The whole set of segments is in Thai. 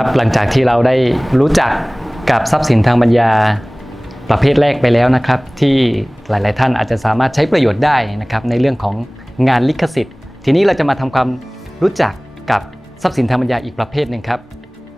ครับหลังจากที่เราได้รู้จักกับทรัพย์สินทางปัญญาประเภทแรกไปแล้วนะครับ ที่หลาย ๆ ท่านอาจจะสามารถใช้ประโยชน์ได้นะครับในเรื่องของงานลิขสิทธิ์ ทีนี้เราจะมาทำความรู้จักกับทรัพย์สินทางปัญญาอีกประเภทหนึ่งครับ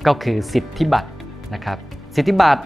ก็คือสิทธิบัตรนะครับ สิทธิบัตร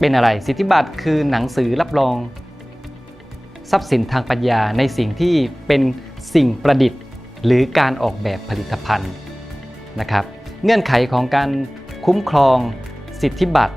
เป็นอะไร สิทธิบัตรคือหนังสือรับรอง ทรัพย์สินทางปัญญาในสิ่งที่เป็นสิ่งประดิษฐ์ หรือการออกแบบผลิตภัณฑ์นะครับ เงื่อนไขของการคุ้มครองสิทธิบัตร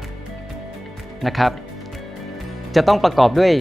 นะครับ จะต้องประกอบด้วย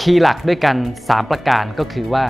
คีย์หลักด้วยกัน 3 ประการก็คือว่า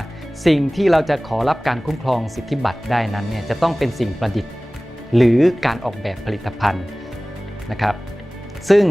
สิ่งที่เราจะขอรับการคุ้มครองสิทธิบัตรได้นั้นเนี่ยจะต้องเป็นสิ่งประดิษฐ์ หรือการออกแบบผลิตภัณฑ์นะครับ ซึ่ง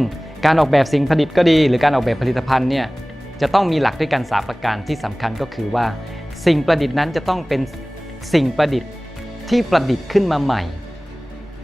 การออกแบบสิ่งประดิษฐ์ก็ดี หรือการออกแบบผลิตภัณฑ์เนี่ยจะต้องมีหลักด้วยกัน3ประการที่สำคัญก็คือว่า สิ่งประดิษฐ์นั้นจะต้องเป็นสิ่งประดิษฐ์ที่ประดิษฐ์ขึ้นมาใหม่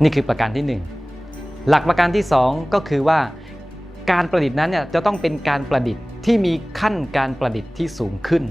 นี่คือประการที่ 1 หลักประการที่ 2 ก็คือว่าการประดิษฐ์นั้นเนี่ยจะต้องเป็นการประดิษฐ์ที่มีขั้นการประดิษฐ์ที่สูงขึ้น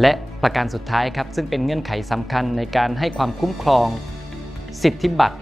และประการสุดท้ายครับ ซึ่งเป็นเงื่อนไขสำคัญในการให้ความคุ้มครองสิทธิบัตร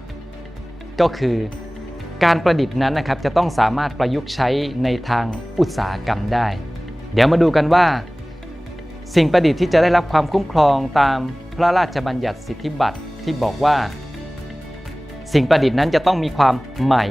ก็คือการประดิษฐ์นั้นนะครับจะต้องสามารถประยุกต์ใช้ในทางอุตสาหกรรมได้ เดี๋ยวมาดูกันว่า สิ่งประดิษฐ์ที่จะได้รับความคุ้มครองตามพระราชบัญญัติสิทธิบัตรที่บอกว่า สิ่งประดิษฐ์นั้นจะต้องมีความใหม่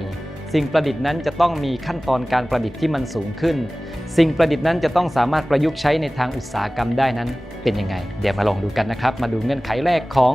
สิ่งประดิษฐ์นั้นจะต้องมีขั้นตอนการประดิษฐ์ที่มันสูงขึ้น สิ่งประดิษฐ์นั้นจะต้องสามารถประยุกต์ใช้ในทางอุตสาหกรรมได้นั้นเป็นยังไง เดี๋ยวมาลองดูกันนะครับ มาดูเงื่อนไขแรกของ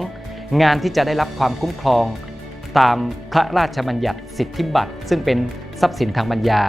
งานที่จะได้รับความคุ้มครองตามพระราชบัญญัติสิทธิบัตร ซึ่งเป็นทรัพย์สินทางปัญญา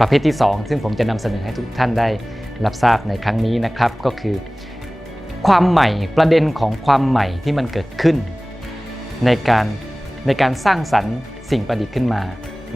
ประเภทที่ 2 ซึ่งผมจะนำเสนอให้ทุกท่านได้รับทราบในครั้งนี้นะครับ ก็คือ ความใหม่ประเด็นของความใหม่ที่มันเกิดขึ้น ในการ ในการสร้างสรรค์สิ่งประดิษฐ์ขึ้นมา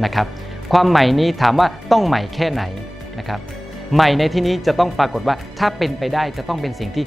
นะครับ ความใหม่นี้ถามว่าต้องใหม่แค่ไหนนะครับ ใหม่ในที่นี้จะต้องปรากฏว่าถ้าเป็นไปได้จะต้องเป็นสิ่งที่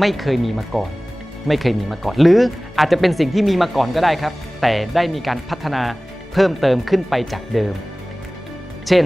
ไม่เคยมีมาก่อน ไม่เคยมีมาก่อน หรืออาจจะเป็นสิ่งที่มีมาก่อนก็ได้ครับ แต่ได้มีการพัฒนาเพิ่มเติมขึ้นไปจากเดิม เช่น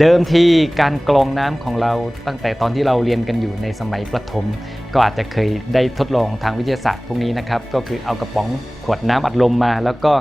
เดิมทีการกรองน้ำของเราตั้งแต่ตอนที่เราเรียนกันอยู่ในสมัยประถม ก็อาจจะเคยได้ทดลองทางวิทยาศาสตร์พวกนี้นะครับ ก็คือเอากระป๋องขวดน้ำอัดลมมา แล้วก็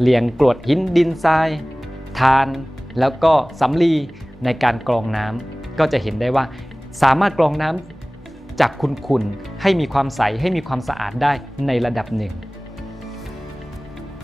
เรียงกรวดหินดินทรายทาน แล้วก็สำลีในการกรองน้ำก็จะเห็นได้ว่าสามารถกรองน้ำจากขุ่นๆให้มีความใสให้มีความสะอาดได้ในระดับหนึ่ง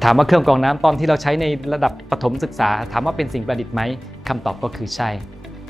ถามว่าเครื่องกรองน้ำตอนที่เราใช้ในระดับประถมศึกษา ถามว่าเป็นสิ่งประดิษฐ์ไหม คำตอบก็คือใช่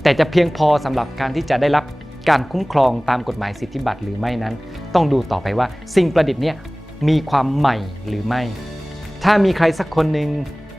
แต่จะเพียงพอสำหรับการที่จะได้รับการคุ้มครองตามกฎหมายสิทธิบัตรหรือไม่นั้น ต้องดูต่อไปว่าสิ่งประดิษฐ์เนี่ยมีความใหม่หรือไม่ ถ้ามีใครสักคนหนึ่ง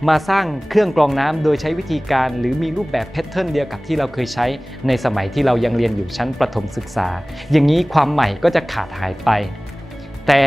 มาสร้างเครื่องกรองน้ำโดยใช้วิธีการ หรือมีรูปแบบแพทเทิร์นเดียวกับที่เราเคยใช้ในสมัยที่เรายังเรียนอยู่ชั้นประถมศึกษา อย่างนี้ความใหม่ก็จะขาดหายไป แต่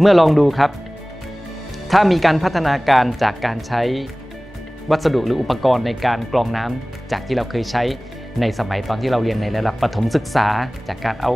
เมื่อลองดูครับ ถ้ามีการพัฒนาการจากการใช้ วัสดุหรืออุปกรณ์ในการกรองน้ำจากที่เราเคยใช้ในสมัยตอนที่เราเรียนในระดับประถมศึกษา จากการเอา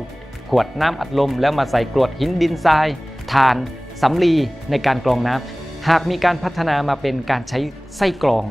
ขวดน้ำอัดลม แล้วมาใส่กรวดหินดินทรายทานสำลีในการกรองน้ำหากมีการพัฒนามาเป็นการใช้ไส้กรอง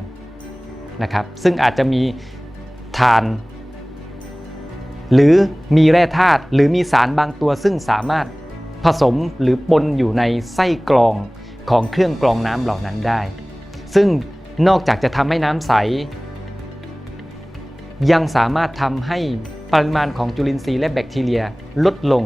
นะครับ ซึ่งอาจจะมีทาน หรือมีแร่ธาตุหรือมีสารบางตัวซึ่งสามารถผสมหรือปนอยู่ในไส้กรองของเครื่องกรองน้ำเหล่านั้นได้ ซึ่ง นอกจากจะทำให้น้ำใส ยังสามารถทำให้ปริมาณของจุลินทรีย์และแบคทีเรียลดลง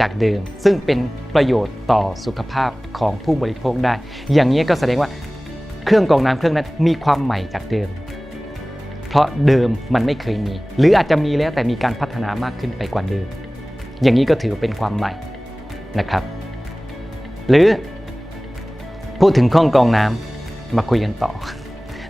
จากเดิม ซึ่งเป็นประโยชน์ต่อสุขภาพของผู้บริโภคได้ อย่างนี้ก็แสดงว่าเครื่องกรองน้ำเครื่องนั้นมีความใหม่จากเดิม เพราะเดิมมันไม่เคยมี หรืออาจจะมีแล้วแต่มีการพัฒนามากขึ้นไปกว่าเดิม อย่างนี้ก็ถือเป็นความใหม่นะครับ หรือพูดถึงเครื่องกรองน้ำมาคุยกันต่อ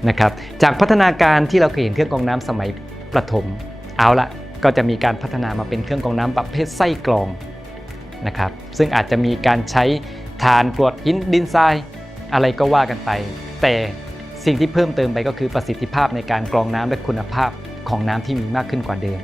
นะครับจากพัฒนาการที่เราเคยเห็นเครื่องกรองน้ำสมัยประถมเอาละก็จะมีการพัฒนามาเป็นเครื่องกรองน้ำประเภทไส้กรองนะครับซึ่งอาจจะมีการใช้ฐานกรวดหินดินทรายอะไรก็ว่ากันไป แต่สิ่งที่เพิ่มเติมไปก็คือประสิทธิภาพในการกรองน้ำและคุณภาพของน้ำที่มีมากขึ้นกว่าเดิม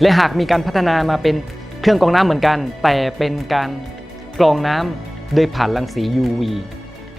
และหากมีการพัฒนามาเป็นเครื่องกรองน้ำเหมือนกัน แต่เป็นการกรองน้ำโดยผ่านรังสี UV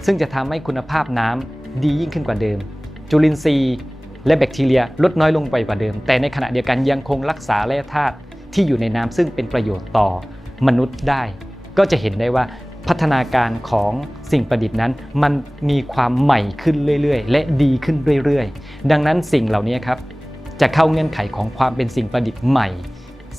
ซึ่งจะทำให้คุณภาพน้ำดียิ่งขึ้นกว่าเดิม จุลินทรีย์ และแบคทีเรียลดน้อยลงไปกว่าเดิม แต่ในขณะเดียวกันยังคงรักษาแร่ธาตุที่อยู่ในน้ำซึ่งเป็นประโยชน์ต่อมนุษย์ได้ ก็จะเห็นได้ว่าพัฒนาการของสิ่งประดิษฐ์นั้น มันมีความใหม่ขึ้นเรื่อยๆ และดีขึ้นเรื่อยๆ ดังนั้นสิ่งเหล่านี้ครับจะเข้าเงื่อนไขของความเป็นสิ่งประดิษฐ์ใหม่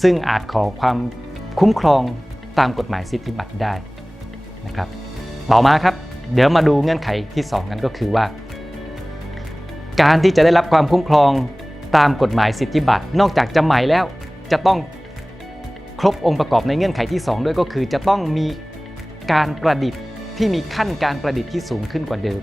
ซึ่งอาจขอความคุ้มครองตามกฎหมายสิทธิบัตรได้นะครับ ต่อมาครับ เดี๋ยวมาดูเงื่อนไขที่ 2 กันก็คือว่า การที่จะได้รับความคุ้มครองตามกฎหมายสิทธิบัตร นอกจากจะใหม่แล้วจะต้องครบองค์ประกอบในเงื่อนไขที่ 2 ด้วยก็คือจะต้องมีการประดิษฐ์ที่มีขั้นการประดิษฐ์ที่สูงขึ้นกว่าเดิม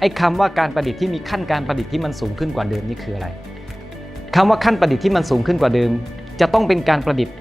ไอ้คำว่าการประดิษฐ์ที่มีขั้นการประดิษฐ์ที่มันสูงขึ้นกว่าเดิมนี่คืออะไรคำว่าขั้นประดิษฐ์ที่มันสูงขึ้นกว่าเดิม จะต้องเป็นการประดิษฐ์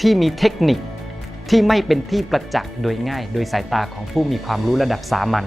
ที่มีเทคนิคที่ไม่เป็นที่ประจักษ์โดยง่าย โดยสายตาของผู้มีความรู้ระดับสามัญ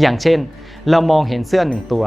อย่างเช่น เรามองเห็นเสื้อหนึ่งตัว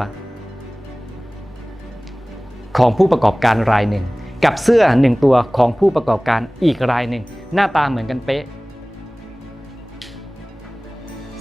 ของผู้ประกอบการรายหนึ่ง กับเสื้อหนึ่งตัวของผู้ประกอบการอีกรายหนึ่ง หน้าตาเหมือนกันเป๊ะ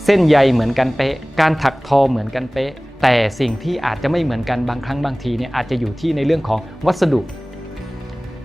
เส้นใยเหมือนกันเป๊ะ การถักทอเหมือนกันเป๊ะ แต่สิ่งที่อาจจะไม่เหมือนกันบางครั้งบางทีเนี่ยอาจจะอยู่ที่ในเรื่องของวัสดุ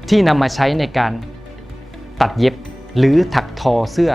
ที่นำมาใช้ในการตัดเย็บหรือถักทอเสื้อ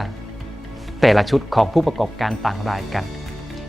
แต่ละชุดของผู้ประกอบการต่างรายกัน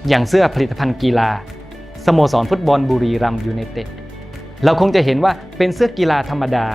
อย่างเสื้อผลิตภัณฑ์กีฬาสโมสรฟุตบอลบุรีรัมย์ยูไนเต็ด เราคงจะเห็นว่าเป็นเสื้อกีฬาธรรมดา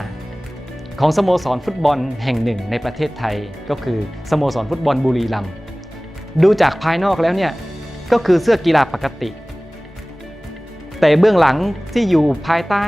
ของสโมสรฟุตบอลแห่งหนึ่งในประเทศไทย ก็คือสโมสรฟุตบอลบุรีรัมย์ดูจากภายนอกแล้วเนี่ยก็คือเสื้อกีฬาปกติ แต่เบื้องหลังที่อยู่ภายใต้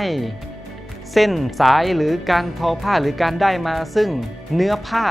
เส้นสายหรือการทอผ้าหรือการได้มาซึ่งเนื้อผ้า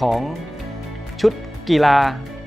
ของชุดกีฬา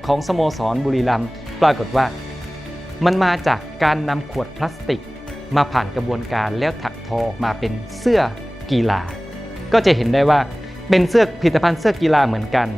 ของสโมสรบุรีรัมย์ปรากฏว่ามันมาจากการนำขวดพลาสติก มาผ่านกระบวนการแล้วถักทอออกมาเป็นเสื้อกีฬา ก็จะเห็นได้ว่าเป็นเสื้อผลิตภัณฑ์เสื้อกีฬาเหมือนกัน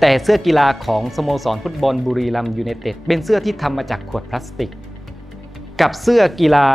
แต่เสื้อกีฬาของสโมสรฟุตบอลบุรีรัมย์ยูไนเต็ดเป็นเสื้อที่ทำมาจากขวดพลาสติก กับเสื้อกีฬา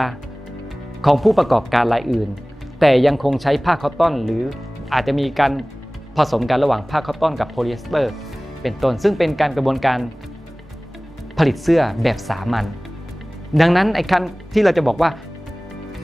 ของผู้ประกอบการรายอื่น แต่ยังคงใช้ผ้าคอตตอน หรืออาจจะมีการผสมกันระหว่างผ้าคอตตอนกับโพลีเอสเตอร์ เป็นต้นซึ่งเป็นการกระบวนการผลิตเสื้อแบบสามัญ ดังนั้นไอ้คันที่เราจะบอกว่า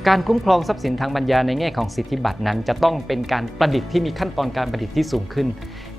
การคุ้มครองทรัพย์สินทางปัญญาในแง่ของสิทธิบัตรนั้น จะต้องเป็นการประดิษฐ์ที่มีขั้นตอนการประดิษฐ์ที่สูงขึ้น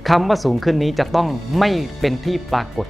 คำว่าสูงขึ้นนี้จะต้องไม่เป็นที่ปรากฏ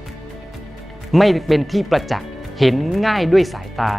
ไม่เป็นที่ประจักษ์เห็นง่ายด้วยสายตา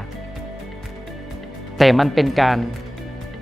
แต่มันเป็นการ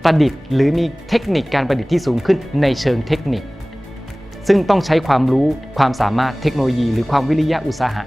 ประดิษฐ์ หรือมีเทคนิคการประดิษฐ์ที่สูงขึ้นในเชิงเทคนิค ซึ่งต้องใช้ความรู้ความสามารถเทคโนโลยี หรือความวิริยะอุตสาหะ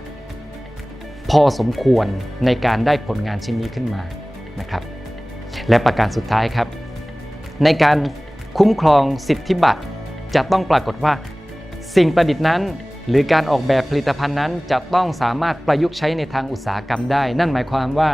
พอสมควรในการได้ผลงานชิ้นนี้ขึ้นมานะครับ และประการสุดท้ายครับ ในการคุ้มครองสิทธิบัตรจะต้องปรากฏว่า สิ่งประดิษฐ์นั้น หรือการออกแบบผลิตภัณฑ์นั้น จะต้องสามารถประยุกต์ใช้ในทางอุตสาหกรรมได้ นั่นหมายความว่า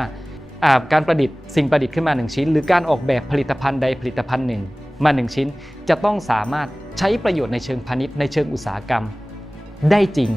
การประดิษฐ์สิ่งประดิษฐ์ขึ้นมาหนึ่งชิ้น หรือการออกแบบผลิตภัณฑ์ใดผลิตภัณฑ์หนึ่ง มาหนึ่งชิ้น จะต้องสามารถใช้ประโยชน์ในเชิงพาณิชย์ในเชิงอุตสาหกรรม ได้จริง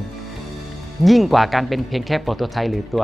ยิ่งกว่าการเป็นเพียงแค่โปรโตไทป์หรือตัว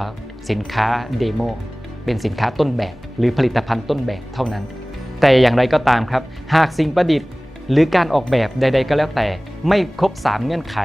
สินค้าเดโมเป็นสินค้าต้นแบบ หรือผลิตภัณฑ์ต้นแบบเท่านั้น แต่อย่างไรก็ตามครับ หากสิ่งประดิษฐ์ หรือการออกแบบใด ๆ ก็แล้วแต่ ไม่ครบ 3 เงื่อนไข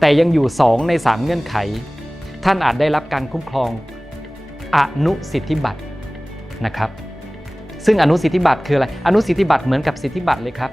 แต่ยังอยู่ 2 ใน 3 เงื่อนไข ท่านอาจได้รับการคุ้มครองอนุสิทธิบัตรนะครับ ซึ่งอนุสิทธิบัตรคืออะไร อนุสิทธิบัตรเหมือนกับสิทธิบัตรเลยครับ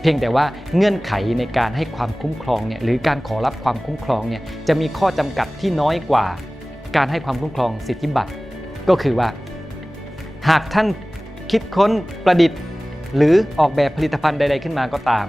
เพียงแต่ว่าเงื่อนไขในการให้ความคุ้มครองเนี่ยหรือการขอรับความคุ้มครองเนี่ยจะมีข้อจำกัดที่น้อยกว่าการให้ความคุ้มครองสิทธิบัตรก็คือว่า หากท่านคิดค้นประดิษฐ์ หรือออกแบบผลิตภัณฑ์ใด ๆ ขึ้นมาก็ตาม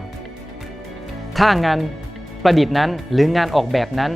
ถ้างานประดิษฐ์นั้นหรืองานออกแบบนั้น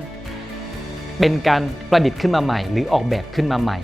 เป็นการประดิษฐ์ขึ้นมาใหม่ หรือออกแบบขึ้นมาใหม่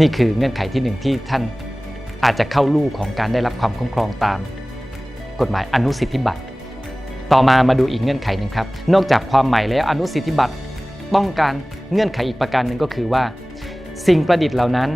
นี่คือเงื่อนไขที่หนึ่งที่ท่านอาจจะเข้าลู่ของการได้รับความคุ้มครองตาม กฎหมายอนุสิทธิบัตร ต่อมามาดูอีกเงื่อนไขหนึ่งครับ นอกจากความใหม่แล้วอนุสิทธิบัตรต้องการเงื่อนไขอีกประการหนึ่งก็คือว่า สิ่งประดิษฐ์เหล่านั้น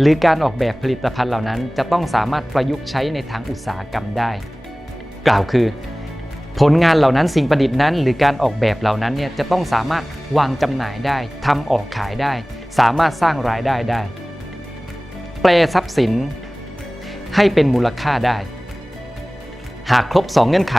หรือการออกแบบผลิตภัณฑ์เหล่านั้น จะต้องสามารถประยุกต์ใช้ในทางอุตสาหกรรมได้ กล่าวคือ ผลงานเหล่านั้นสิ่งประดิษฐ์นั้น หรือการออกแบบเหล่านั้นเนี่ยจะต้องสามารถวางจำหน่ายได้ทำออกขายได้ สามารถสร้างรายได้ได้ แปลทรัพย์สินให้เป็นมูลค่าได้ หากครบ 2 เงื่อนไข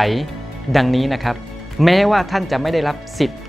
ดังนี้นะครับ แม้ว่าท่านจะไม่ได้รับสิทธิ์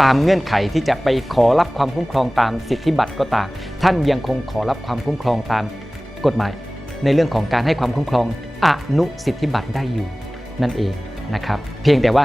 ตามเงื่อนไขที่จะไปขอรับความคุ้มครองตามสิทธิบัตรก็ตาม ท่านยังคงขอรับความคุ้มครองตามกฎหมาย ในเรื่องของการให้ความคุ้มครองอนุสิทธิบัตรได้อยู่นั่นเองนะครับเพียงแต่ว่า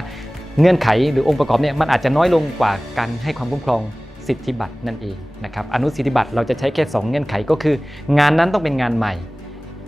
เงื่อนไขหรือองค์ประกอบเนี่ยมันอาจจะน้อยลงกว่าการให้ความคุ้มครองสิทธิบัตรนั่นเองนะครับอนุสิทธิบัตรเราจะใช้แค่ 2 เงื่อนไขก็คือ งานนั้นต้องเป็นงานใหม่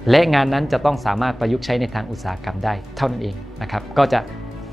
และงานนั้นจะต้องสามารถประยุกต์ใช้ในทางอุตสาหกรรมได้เท่านั้นเองนะครับ ก็จะ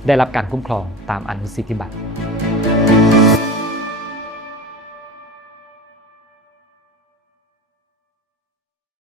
ได้รับการคุ้มครองตามอนุสิทธิบัตร